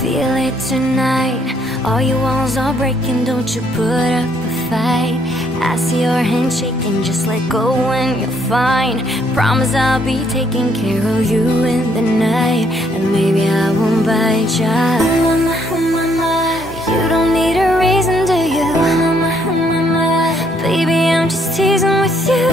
Feel it tonight. All your walls are breaking, don't you put up a fight. I see your hand shaking, just let go when you're fine. Promise I'll be taking care of you in the night. And maybe I won't bite ya. You don't need a reason, do you? Baby, I'm just teasing with you.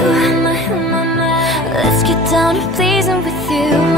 Let's get down to pleasing with you.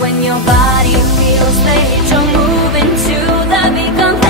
When your body feels late, you're moving to the beat.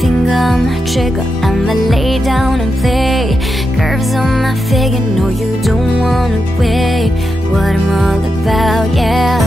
Finger on my trigger, I'ma lay down and play. Curves on my figure, no you don't wanna wait. What I'm all about, yeah.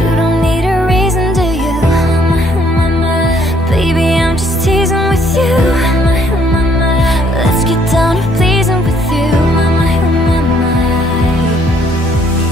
You don't need a reason, do you? Baby, I'm just teasing with you. Let's get down to pleasing with you.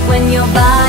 When your body